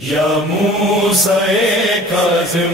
या मूसा काजिम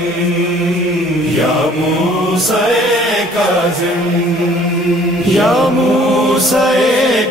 या मूसा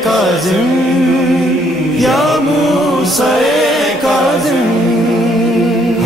काजिम या मूसा काजिम।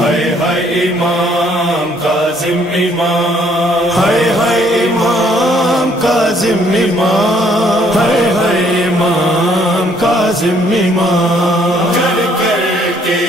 हाय हाय इमाम काजिम इमाम, हाय हाय इमाम काजिम इमाम, हाय हाय इमाम काजिम इमाम। कर कर के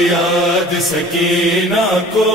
याद सकीना को।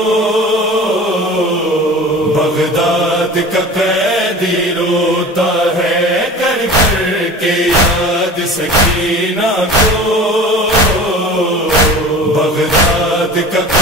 बगदाद का कैदी रोता है कर कर के याद सकीना को। बगदाद का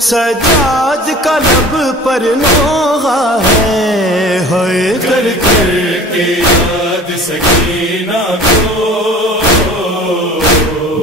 सजाद का लब पर नोहा है। हाय कर कर के याद सकीना को।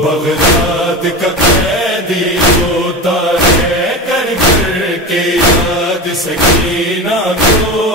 बगदाद का कैदी होता है। कर कर के याद सकीना को।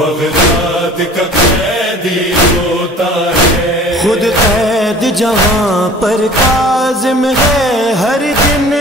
बगदाद का कैदी होता है। खुद कैद जहाँ पर काजिम है, हर दिन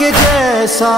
के जैसा।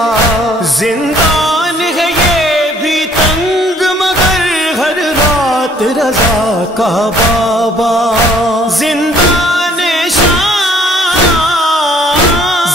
जिंदान है ये भी तंग, मगर हर रात रजा का बाबा। जिंदान शाम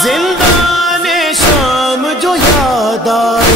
जिंदान शाम जो याद आए,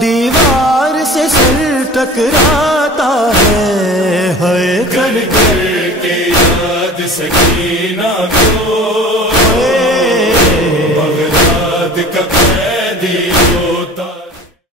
दीवार से सिर टकराता है। हर कर कर के याद सकीना को।